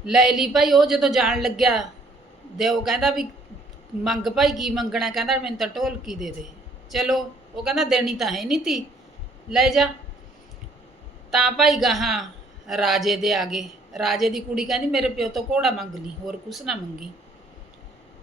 ਲੈ ਲਈ ਭਾਈ, ਉਹ ਜਦੋਂ ਜਾਣ ਲੱਗਿਆ ਦਿਓ ਕਹਿੰਦਾ ਵੀ ਮੰਗ ਭਾਈ, ਕੀ ਮੰਗਣਾ? ਕਹਿੰਦਾ ਮੈਨੂੰ ਤਾਂ ਢੋਲਕੀ ਦੇ ਦੇ। ਚਲੋ, ਉਹ ਕਹਿੰਦਾ ਦੇਣੀ ਤਾਂ ਹੈ ਨਹੀਂ ਤੀ ਲੈ ਜਾ। ਤਾਂ ਭਾਈ ਗਾਹਾਂ ਰਾਜੇ ਦੇ ਆ ਗਏ ਰਾਜੇ ਦੀ ਕੁੜੀ ਕਹਿੰਦੀ, ਮੇਰੇ ਪਿਓ ਤੋਂ ਘੋੜਾ ਮੰਗ ਲਈ, ਹੋਰ ਕੁਛ ਨਾ ਮੰਗੀ।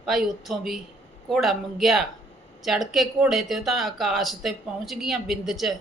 ਭਾਈ ਉੱਥੋਂ ਵੀ ਘੋੜਾ ਮੰਗਿਆ ਚੜ ਕੇ ਘੋੜੇ ਤੇ ਉਹ ਤਾਂ ਆਕਾਸ਼ ਤੇ ਪਹੁੰਚ ਗਈਆਂ ਬਿੰਦ ਚ।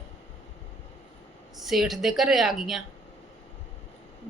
ਸੇਠ ਦੇ ਘਰੇ ਆ ਗਈਆਂ।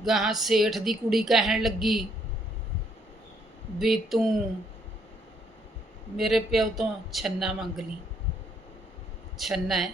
ਗਾਹਾਂ ਸੇਠ ਦੀ ਕੁੜੀ ਕਹਿਣ ਲੱਗੀ, ਵੀ ਤੂੰ ਮੇਰੇ ਪਿਓ ਤੋਂ ਛੰਨਾ ਮੰਗ ਲਈ। ਛੰਨਾ ਹੈ?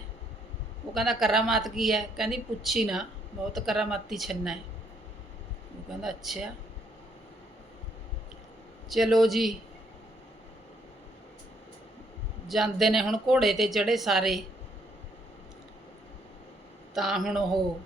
ਉਹ ਕਹਿੰਦਾ, ਕਰਾਮਾਤ ਕੀ ਹੈ? ਕਹਿੰਦੀ, ਪੁੱਛੀ ਨਾ, ਬਹੁਤ ਕਰਾਮਾਤੀ ਛੰਨਾ ਹੈ। ਉਹ ਕਹਿੰਦਾ ਅੱਛਾ ਚਲੋ ਜੀ। ਜਾਂਦੇ ਨੇ ਹੁਣ ਘੋੜੇ ਤੇ ਚੜੇ ਸਾਰੇ। ਤਾਂ ਹੁਣ ਉਹ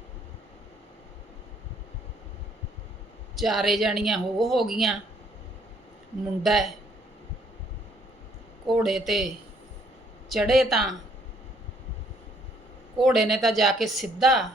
ਚਾਰੇ ਜਾਣੀਆਂ ਹੋ ਹੋ ਗਈਆਂ। ਮੁੰਡਾ ਘੋੜੇ ਤੇ ਚੜੇ ਤਾਂ। ਘੋੜੇ ਨੇ ਤਾਂ ਜਾ ਕੇ ਸਿੱਧਾ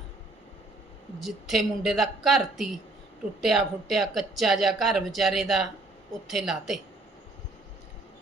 ਜਿੱਥੇ ਮੁੰਡੇ ਦਾ ਘਰ ਤੀ। ਟੁੱਟਿਆ ਫੁੱਟਿਆ ਕੱਚਾ ਜਿਹਾ ਘਰ ਵਿਚਾਰੇ ਦਾ ਉੱਥੇ ਲਾਤੇ।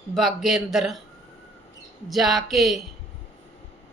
ਬਾਗੇ ਅੰਦਰ ਜਾ ਕੇ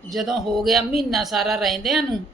ਜਦੋਂ ਹੋ ਗਿਆ ਮਹੀਨਾ ਸਾਰਾ ਰਹਿੰਦਿਆਂ ਨੂੰ,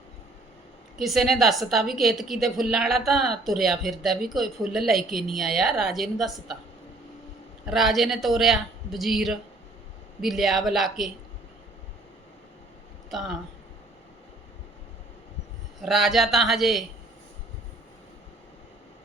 ਕਿਸੇ ਨੇ ਦੱਸਤਾ ਵੀ ਕੇਤਕੀ ਦੇ ਫੁੱਲਾਂ ਵਾਲਾ ਤਾਂ ਤੁਰਿਆ ਫਿਰਦਾ ਵੀ ਕੋਈ ਫੁੱਲ ਲੈ ਕੇ ਨਹੀਂ ਆਇਆ, ਰਾਜੇ ਨੂੰ ਦੱਸਤਾ। ਰਾਜੇ ਨੇ ਤੋਰਿਆ ਵਜ਼ੀਰ ਵੀ ਲਿਆ ਬੁਲਾ ਕੇ। ਤਾਂ ਰਾਜਾ ਤਾਂ ਹਜੇ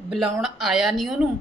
ਬੁਲਾਉਣ ਆਇਆ ਨਹੀਂ ਉਹਨੂੰ,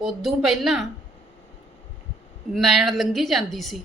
ਉਦੋਂ ਪਹਿਲਾਂ ਨੈਣ ਲੰਗੀ ਜਾਂਦੀ ਸੀ।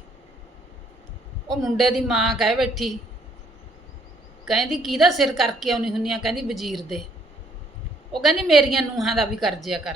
ਉਹ ਮੁੰਡੇ ਦੀ ਮਾਂ ਕਹਿ ਬੈਠੀ, ਕਹਿੰਦੀ, ਕਿਹਦਾ ਸਿਰ ਕਰਕੇ ਆਉਣੀ ਹੁੰਨੀਆਂ ਕਹਿੰਦੀ, ਵਜ਼ੀਰ ਦੇ। ਉਹ ਕਹਿੰਦੀ, ਮੇਰੀਆਂ ਨੂਹਾਂ ਦਾ ਵੀ ਕਰਜਿਆ ਕਰ।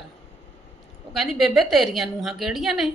ਉਹ ਕਹਿੰਦੀ, ਬੇਬੇ, ਤੇਰੀਆਂ ਨੂੰਹਾਂ ਕਿਹੜੀਆਂ ਨੇ?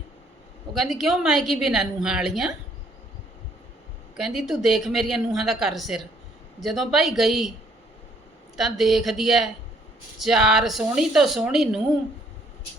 ਉਹ ਕਹਿੰਦੀ, ਕਿਉਂ, ਮੈਂ ਕੀ ਬਿਨਾਂ ਨੂਹਾਂ ਵਾਲੀਆਂ? ਕਹਿੰਦੀ, ਤੂੰ ਦੇਖ ਮੇਰੀਆਂ ਨੂਹਾਂ ਦਾ ਕਰ ਸਿਰ। ਜਦੋਂ ਭਾਈ ਗਈ ਤਾਂ ਦੇਖਦੀ ਐ ਚਾਰ ਸੋਹਣੀ ਤੋਂ ਸੋਹਣੀ ਨੂੰ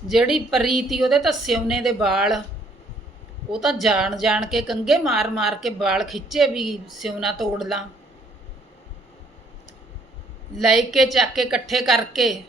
ਜਿਹੜੀ ਪ੍ਰੀਤੀ ਉਹਦੇ ਤਾਂ ਸਿਉਨੇ ਦੇ ਵਾਲ। ਉਹ ਤਾਂ ਜਾਣ ਜਾਣ ਕੇ ਕੰਗੇ ਮਾਰ ਮਾਰ ਕੇ ਵਾਲ ਖਿੱਚੇ ਵੀ ਸਿਉਨਾ ਤੋੜ ਲਾਂ। ਲੈ ਕੇ ਚੱਕ ਕੇ ਇਕੱਠੇ ਕਰਕੇ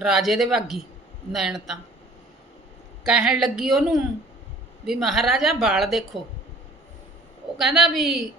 ਰਾਜੇ ਦੇ ਵਾਗੀ ਨੈਣ ਤਾਂ। ਕਹਿਣ ਲੱਗੀ ਉਹਨੂੰ ਵੀ ਮਹਾਰਾਜਾ ਵਾਲ ਦੇਖੋ। ਉਹ ਕਹਿੰਦਾ ਵੀ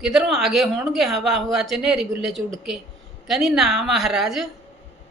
ਕਿਧਰੋਂ ਆ ਗਏ ਹੋਣਗੇ ਹਵਾ ਹਵਾ ਚ ਨੇਰੀ ਬੁੱਲੇ ਚ ਉੱਡ ਕੇ। ਕਹਿੰਦੀ, ਨਾ ਮਹਾਰਾਜ,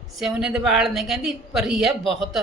ਸਿਉਨੇ ਦੇ ਵਾਲ ਨੇ ਕਹਿੰਦੀ ਪਰੀ ਹੈ ਬਹੁਤ।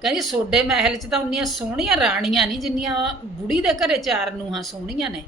ਕਹਿੰਦੀ, ਸੋਡੇ ਮਹਿਲ ਚ ਤਾਂ ਉਨੀਆਂ ਸੋਹਣੀਆਂ ਰਾਣੀਆਂ ਨਹੀਂ ਜਿੰਨੀਆਂ ਬੁੜੀ ਦੇ ਘਰੇ ਚਾਰ ਨੂੰਹਾਂ ਸੋਹਣੀਆਂ ਨੇ।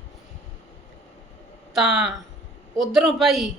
ਤਾਂ ਉਧਰੋਂ ਭਾਈ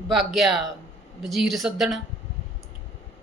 ਬਾਗਿਆ ਵਜ਼ੀਰ ਸੱਦਣ,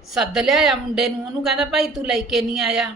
ਸੱਦ ਲਿਆਇਆ ਮੁੰਡੇ ਨੂੰ। ਉਹਨੂੰ ਕਹਿੰਦਾ, ਭਾਈ, ਤੂੰ ਲੈ ਕੇ ਨਹੀਂ ਆਇਆ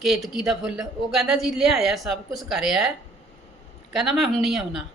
ਕੇਤਕੀ ਦਾ ਫੁੱਲ? ਉਹ ਕਹਿੰਦਾ, ਜੀ, ਲਿਆਇਆ, ਸਭ ਕੁਝ ਕਰਿਆ ਕਹਿੰਦਾ, ਮੈਂ ਹੁਣੀ ਆਉਣਾ।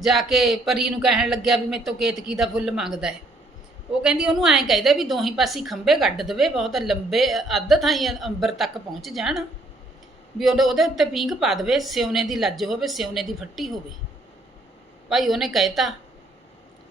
ਜਾ ਕੇ ਪਰੀ ਨੂੰ ਕਹਿਣ ਲੱਗਿਆ ਵੀ ਮੇਰੇ ਤੋਂ ਕੇਤਕੀ ਦਾ ਫੁੱਲ ਮੰਗਦਾ ਹੈ। ਉਹ ਕਹਿੰਦੀ ਉਹਨੂੰ ਐਂ ਕਹਿੰਦਾ ਵੀ ਦੋਹੀਂ ਪਾਸੇ ਖੰਭੇ ਗੱਡ ਦੇਵੇ, ਬਹੁਤ ਲੰਬੇ ਅੱਧ ਥਾਈ ਅੰਬਰ ਤੱਕ ਪਹੁੰਚ ਜਾਣ। ਵੀ ਉਹਦੇ ਉਹਦੇ ਉੱਤੇ ਪੀਂਘ ਪਾ ਦੇਵੇ ਸਿਉਨੇ ਦੀ ਲੱਜ ਹੋਵੇ ਸਿਉਨੇ ਦੀ ਫੱਟੀ ਹੋਵੇ। ਭਾਈ ਉਹਨੇ ਕਹਿਤਾ,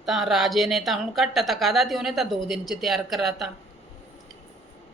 ਤਾਂ ਰਾਜੇ ਨੇ ਤਾਂ ਹੁਣ ਘੱਟ ਤਾਂ ਕਾਦਾ ਤੇ ਉਹਨੇ ਤਾਂ 2 ਦਿਨ ਚ ਤਿਆਰ ਕਰਾਤਾ।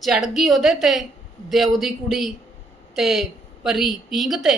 ਚੜ ਗਈ ਉਹਦੇ ਤੇ ਦਿਓ ਦੀ ਕੁੜੀ ਤੇ ਪਰੀ ਪੀਂਘ ਤੇ।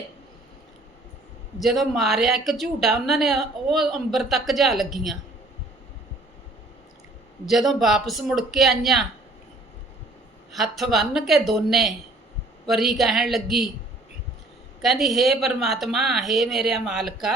ਜਦੋਂ ਮਾਰਿਆ ਇੱਕ ਝੂਟਾ, ਉਹਨਾਂ ਨੇ ਉਹ ਅੰਬਰ ਤੱਕ ਜਾ ਲੱਗੀਆਂ। ਜਦੋਂ ਵਾਪਸ ਮੁੜ ਕੇ ਆਈਆਂ, ਹੱਥ ਬੰਨ ਕੇ ਦੋਨੇ ਪਰੀ ਕਹਿਣ ਲੱਗੀ, ਕਹਿੰਦੀ, ਹੇ ਪਰਮਾਤਮਾ, ਹੇ ਮੇਰੇ ਮਾਲਕਾ,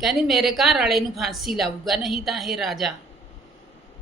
ਕਹਿੰਦੀ, ਮੇਰੇ ਘਰ ਵਾਲੇ ਨੂੰ ਫਾਂਸੀ ਲਾਊਗਾ, ਨਹੀਂ ਤਾਂ ਇਹ ਰਾਜਾ,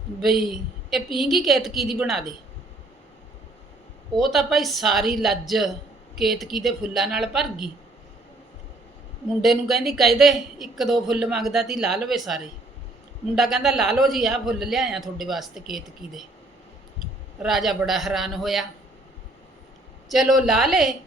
ਬਈ ਇਹ ਪੀਂਗੀ ਕੇਤਕੀ ਦੀ ਬਣਾ ਦੇ? ਉਹ ਤਾਂ ਭਾਈ ਸਾਰੀ ਲੱਜ ਕੇਤਕੀ ਦੇ ਫੁੱਲਾਂ ਨਾਲ ਭਰ ਗਈ। ਮੁੰਡੇ ਨੂੰ ਕਹਿੰਦੀ ਕਹਿ ਦੇ, ਇੱਕ ਦੋ ਫੁੱਲ ਮੰਗਦਾ ਤੀ, ਲਾ ਲਵੇ ਸਾਰੇ। ਮੁੰਡਾ ਕਹਿੰਦਾ, ਲਾ ਲਓ ਜੀ, ਆਹ ਫੁੱਲ ਲਿਆਇਆ ਤੁਹਾਡੇ ਵਾਸਤੇ ਕੇਤਕੀ ਦੇ। ਰਾਜਾ ਬੜਾ ਹੈਰਾਨ ਹੋਇਆ। ਚਲੋ ਲਾ ਲੇ।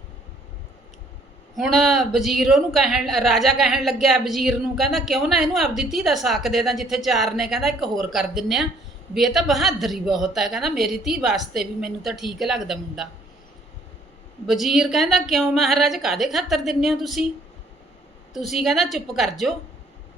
ਹੁਣ ਵਜ਼ੀਰ ਉਹਨੂੰ ਕਹਿਣ, ਰਾਜਾ ਕਹਿਣ ਲੱਗਿਆ ਵਜ਼ੀਰ ਨੂੰ, ਕਹਿੰਦਾ, ਕਿਉਂ ਨਾ ਇਹਨੂੰ ਆਪਦੀ ਧੀ ਦਾ ਸਾਕ ਦੇ ਦਾਂ, ਜਿੱਥੇ ਚਾਰ ਨੇ? ਕਹਿੰਦਾ, ਇੱਕ ਹੋਰ ਕਰ ਦਿੰਨੇ ਆ। ਵੀ ਇਹ ਤਾਂ ਬਹਾਦਰੀ ਬਹੁਤ ਹੈ। ਕਹਿੰਦਾ, ਮੇਰੀ ਧੀ ਵਾਸਤੇ ਵੀ ਮੈਨੂੰ ਤਾਂ ਠੀਕ ਲੱਗਦਾ ਮੁੰਡਾ। ਵਜ਼ੀਰ ਕਹਿੰਦਾ, ਕਿਉਂ ਮਹਾਰਾਜ ਕਾਦੇ ਖਾਤਰ ਦਿੰਨੇ ਹੋ ਤੁਸੀਂ? ਤੁਸੀਂ ਕਹਿੰਦਾ ਚੁੱਪ ਕਰ ਜੋ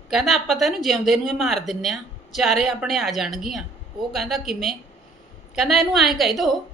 ਕਹਿੰਦਾ ਆਪਾਂ ਤਾਂ ਇਹਨੂੰ ਜਿਉਂਦੇ ਨੂੰ ਹੀ ਮਾਰ ਦਿੰਨੇ ਆ। ਚਾਰੇ ਆਪਣੇ ਆ ਜਾਣਗੀਆਂ। ਉਹ ਕਹਿੰਦਾ ਕਿਵੇਂ? ਕਹਿੰਦਾ ਇਹਨੂੰ ਐਂ ਕਹਿ ਦੋ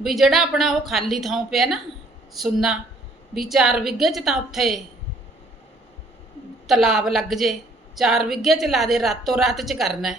ਵੀ ਜਿਹੜਾ ਆਪਣਾ ਉਹ ਖਾਲੀ ਥਾਂ ਪਿਆ ਨਾ ਸੁੰਨਾ, ਵੀ 4 ਵਿੱਗੇ ਚ ਤਾਂ ਉੱਥੇ ਤਲਾਬ ਲੱਗ ਜੇ। 4 ਵਿੱਗੇ ਚ ਲਾ ਦੇ, ਰਾਤੋਂ ਰਾਤ ਚ ਕਰਨਾ।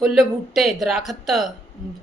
ਫੁੱਲ ਬੂਟੇ, ਦਰਖਤ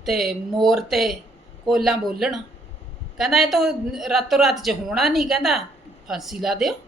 ਤੇ ਮੋਰ ਤੇ ਕੋਲਾਂ ਬੋਲਣ। ਕਹਿੰਦਾ ਇਹ ਤਾਂ ਰਾਤੋਂ ਰਾਤ ਚ ਹੋਣਾ ਨਹੀਂ। ਕਹਿੰਦਾ ਫਾਂਸੀ ਲਾ ਦਿਓ।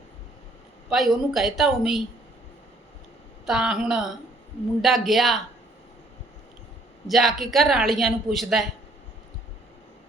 ਭਾਈ ਉਹਨੂੰ ਕਹਿਤਾ ਉਵੇਂ ਹੀ। ਤਾਂ ਹੁਣ ਮੁੰਡਾ ਗਿਆ, ਜਾ ਕੇ ਘਰ ਵਾਲੀਆਂ ਨੂੰ ਪੁੱਛਦਾ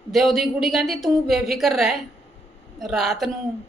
ਦਿਓ ਦੀ ਕੁੜੀ ਕਹਿੰਦੀ, ਤੂੰ ਬੇਫਿਕਰ ਰਹਿ। ਰਾਤ ਨੂੰ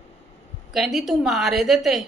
ਕਹਿੰਦੀ, ਤੂੰ ਮਾਰ ਇਹਦੇ ਤੇ,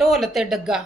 ਢੋਲ ਤੇ ਡੱਗਾ।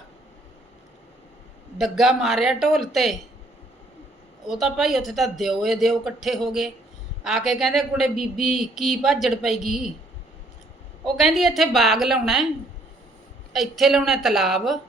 ਡੱਗਾ ਮਾਰਿਆ ਢੋਲ ਤੇ। ਉਹ ਤਾਂ ਭਾਈ ਉੱਥੇ ਤਾਂ ਦਿਓ ਏ ਦਿਓ ਇਕੱਠੇ ਹੋ ਗਏ। ਆ ਕੇ ਕਹਿੰਦੇ, ਕੁੜੇ ਬੀਬੀ, ਕੀ ਭਾਜੜ ਪਈਗੀ ਉਹ ਕਹਿੰਦੀ ਇੱਥੇ ਬਾਗ ਲਾਉਣਾ ਹੈ। ਇੱਥੇ ਲਾਉਣਾ ਤਲਾਬ,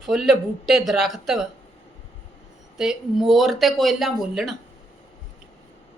ਫੁੱਲ, ਬੂਟੇ, ਦਰਖਤ ਤੇ ਮੋਰ ਤੇ ਕੋਇਲਾਂ ਬੋਲਣ।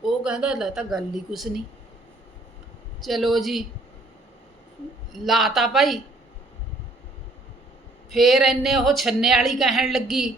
ਉਹ ਕਹਿੰਦਾ, ਲੈ ਤਾਂ ਗੱਲ ਹੀ ਕੁਛ ਨਹੀਂ। ਚਲੋ ਜੀ, ਲਾਤਾ ਭਾਈ। ਫੇਰ ਇੰਨੇ ਉਹ ਛੰਨੇ ਵਾਲੀ ਕਹਿਣ ਲੱਗੀ।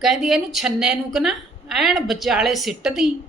ਕਹਿੰਦੀ, ਇਹਨੂੰ ਛੰਨੇ ਨੂੰ ਕਿ ਨਾ ਐਨ ਵਿਚਾਲੇ ਸਿੱਟਦੀ।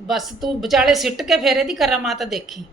ਬਸ ਤੂੰ ਵਿਚਾਲੇ ਸਿੱਟ ਕੇ ਫੇਰ ਇਹਦੀ ਕਰਾਮਾਤ ਦੇਖੀ।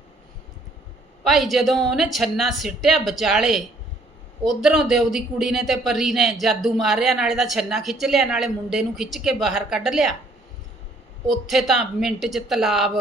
ਭਾਈ ਜਦੋਂ ਉਹਨੇ ਛੰਨਾ ਸਿੱਟਿਆ ਵਿਚਾਲੇ, ਉਧਰੋਂ ਦੇਵ ਦੀ ਕੁੜੀ ਨੇ ਤੇ ਪਰੀ ਨੇ ਜਾਦੂ ਮਾਰਿਆ, ਨਾਲੇ ਦਾ ਛੰਨਾ ਖਿੱਚ ਲਿਆ, ਨਾਲੇ ਮੁੰਡੇ ਨੂੰ ਖਿੱਚ ਕੇ ਬਾਹਰ ਕੱਢ ਲਿਆ। ਉੱਥੇ ਤਾਂ ਮਿੰਟ 'ਚ ਤਲਾਬ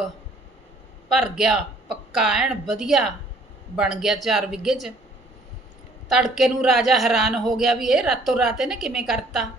ਭਰ ਗਿਆ, ਪੱਕਾ ਐਨ ਵਧੀਆ ਬਣ ਗਿਆ 4 ਵਿੱਗੇ 'ਚ। ਤੜਕੇ ਨੂੰ ਰਾਜਾ ਹੈਰਾਨ ਹੋ ਗਿਆ ਵੀ ਇਹ ਰਾਤੋਂ ਰਾਤ ਇਹਨੇ ਕਿਵੇਂ ਕਰਤਾ?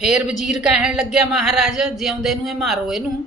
ਫੇਰ ਵਜ਼ੀਰ ਕਹਿਣ ਲੱਗਿਆ, ਮਹਾਰਾਜ ਜਿਉਂਦੇ ਨੂੰ ਇਹ ਮਾਰੋ ਇਹਨੂੰ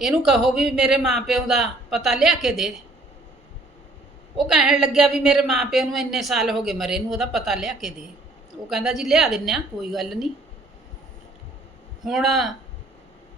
ਇਹਨੂੰ ਕਹੋ ਵੀ ਮੇਰੇ ਮਾਪਿਓ ਦਾ ਪਤਾ ਲਿਆ ਕੇ ਦੇ। ਉਹ ਕਹਿਣ ਲੱਗਿਆ ਵੀ ਮੇਰੇ ਮਾਪਿਓ ਨੂੰ ਇੰਨੇ ਸਾਲ ਹੋ ਗਏ ਮਰੇ ਨੂੰ, ਉਹਦਾ ਪਤਾ ਲਿਆ ਕੇ ਦੇ। ਉਹ ਕਹਿੰਦਾ, ਜੀ, ਲਿਆ ਦਿੰਨੇ ਆ, ਕੋਈ ਗੱਲ ਨਹੀਂ ਹੁਣ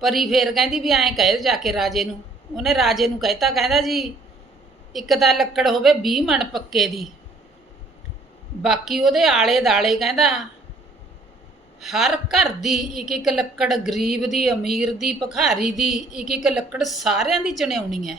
ਪਰੀ ਫੇਰ ਕਹਿੰਦੀ ਵੀ ਐਂ ਕਹਿ ਜਾ ਕੇ ਰਾਜੇ ਨੂੰ। ਉਹਨੇ ਰਾਜੇ ਨੂੰ ਕਹਿਤਾ, ਕਹਿੰਦਾ, ਜੀ, ਇੱਕ ਤਾਂ ਲੱਕੜ ਹੋਵੇ 20 ਮਣ ਪੱਕੇ ਦੀ, ਬਾਕੀ ਉਹਦੇ ਆਲੇ ਦਾਲੇ ਕਹਿੰਦਾ ਹਰ ਘਰ ਦੀ ਇੱਕ ਇੱਕ ਲੱਕੜ ਗਰੀਬ ਦੀ, ਅਮੀਰ ਦੀ, ਭਖਾਰੀ ਦੀ ਇੱਕ ਇੱਕ ਲੱਕੜ ਸਾਰਿਆਂ ਦੀ ਚਣਿਆਉਣੀ ਹੈ।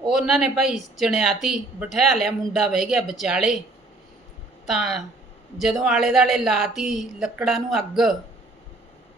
ਉਹਨਾਂ ਨੇ ਭਾਈ ਚਣਿਆਤੀ ਬਿਠਾ ਲਿਆ, ਮੁੰਡਾ ਬਹਿ ਗਿਆ ਵਿਚਾਲੇ। ਤਾਂ ਜਦੋਂ ਆਲੇ ਦਾਲੇ ਲਾਤੀ ਲੱਕੜਾਂ ਨੂੰ ਅੱਗ,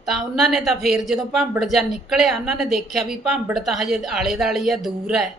ਤਾਂ ਉਹਨਾਂ ਨੇ ਤਾਂ ਫੇਰ ਜਦੋਂ ਭਾਂਬੜ ਜਾਂ ਨਿਕਲਿਆ, ਉਹਨਾਂ ਨੇ ਦੇਖਿਆ ਵੀ ਭਾਂਬੜ ਤਾਂ ਹਜੇ ਆਲੇ ਦਾਲੇ ਆ ਦੂਰ ਹੈ।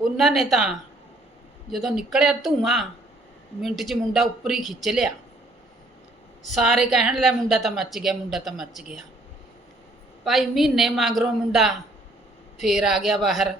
ਉਹਨਾਂ ਨੇ ਤਾਂ ਜਦੋਂ ਨਿਕਲਿਆ ਧੂਆਂ, ਮਿੰਟ 'ਚ ਮੁੰਡਾ ਉੱਪਰ ਹੀ ਖਿੱਚ ਲਿਆ। ਸਾਰੇ ਕਹਿਣ ਲੈ ਮੁੰਡਾ ਤਾਂ ਮੱਚ ਗਿਆ, ਮੁੰਡਾ ਤਾਂ ਮੱਚ ਗਿਆ। ਭਾਈ ਮਹੀਨੇ ਮਗਰੋਂ ਮੁੰਡਾ ਫੇਰ ਆ ਗਿਆ ਬਾਹਰ।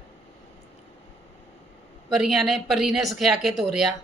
ਪਰੀਆਂ ਨੇ, ਪਰੀ ਨੇ ਸਿਖਿਆ ਕੇ ਤੋਰਿਆ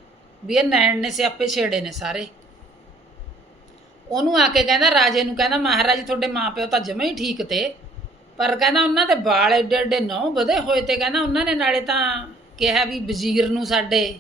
ਵੀ ਇਹ ਨੈਣ ਨੇ, ਸਿਆਪੇ ਛੇੜੇ ਨੇ ਸਾਰੇ। ਉਹਨੂੰ ਆ ਕੇ ਕਹਿੰਦਾ, ਰਾਜੇ ਨੂੰ ਕਹਿੰਦਾ, ਮਹਾਰਾਜ ਤੁਹਾਡੇ ਮਾਪਿਓ ਤਾਂ ਜਮੇ ਹੀ ਠੀਕ ਤੇ, ਪਰ ਕਹਿੰਦਾ ਉਹਨਾਂ ਦੇ ਵਾਲ ਏਡੇ ਏਡੇ ਨੌ ਵਧੇ ਹੋਏ ਤੇ ਕਹਿੰਦਾ ਉਹਨਾਂ ਨੇ ਨਾਲੇ ਤਾਂ ਕਿਹਾ ਵੀ ਵਜ਼ੀਰ ਨੂੰ ਸਾਡੇ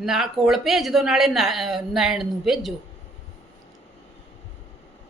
ਨਾ ਕੋਲ ਭੇਜ ਦਿਓ ਨਾਲੇ ਨਾ- ਨੈਣ ਨੂੰ ਭੇਜੋ।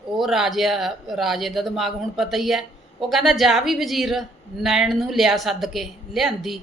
ਉਹ ਰਾਜਾ ਰਾਜੇ ਦਾ ਦਿਮਾਗ ਹੁਣ ਪਤਾ ਹੀ ਹੈ। ਉਹ ਕਹਿੰਦਾ, ਜਾ ਵੀ ਵਜ਼ੀਰ, ਨੈਣ ਨੂੰ ਲਿਆ ਸੱਦ ਕੇ, ਲਿਆਂਦੀ।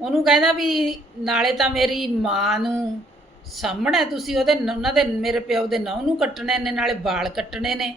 ਉਹਨੂੰ ਕਹਿੰਦਾ ਵੀ, ਨਾਲੇ ਤਾਂ ਮੇਰੀ ਮਾਂ ਨੂੰ ਸਾਹਮਣੇ ਤੁਸੀਂ ਉਹਦੇ ਉਹਨਾਂ ਦੇ, ਮੇਰੇ ਪਿਓ ਦੇ ਨਹੁੰ ਨੂੰ ਕੱਟਣੇ ਨੇ, ਨਾਲੇ ਵਾਲ ਕੱਟਣੇ ਨੇ।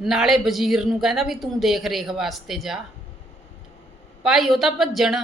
ਨਾਲੇ ਵਜ਼ੀਰ ਨੂੰ ਕਹਿੰਦਾ ਵੀ, ਤੂੰ ਦੇਖ ਰੇਖ ਵਾਸਤੇ ਜਾ। ਭਾਈ, ਉਹ ਤਾਂ ਭੱਜਣ।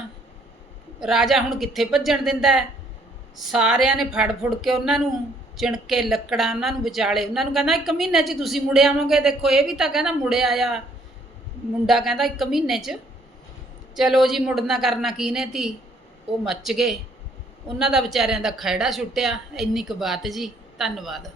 ਰਾਜਾ ਹੁਣ ਕਿੱਥੇ ਭੱਜਣ ਦਿੰਦਾ ਸਾਰਿਆਂ ਨੇ ਫੜ ਫੁੜ ਕੇ ਉਹਨਾਂ ਨੂੰ ਚਿਣਕੇ ਲੱਕੜਾਂ ਉਹਨਾਂ ਨੂੰ ਵਿਚਾਲੇ, ਉਹਨਾਂ ਨੂੰ ਕਹਿੰਦਾ ਇੱਕ ਮਹੀਨੇ 'ਚ ਤੁਸੀਂ ਮੁੜੇ ਆਵੋਗੇ। ਦੇਖੋ, ਇਹ ਵੀ ਤਾਂ ਕਹਿੰਦਾ ਮੁੜੇ ਆਇਆ। ਮੁੰਡਾ ਕਹਿੰਦਾ ਇੱਕ ਮਹੀਨੇ 'ਚ। ਚਲੋ ਜੀ, ਮੁੜਨਾ ਕਰਨਾ ਕੀ ਨੇ ਤੀ? ਉਹ ਮੱਚ ਗਏ। ਉਹਨਾਂ ਦਾ ਵਿਚਾਰਿਆਂ ਦਾ ਖਹਿੜਾ ਛੁੱਟਿਆ। ਇੰਨੀ ਕੁ ਬਾਤ ਜੀ। ਧੰਨਵਾਦ।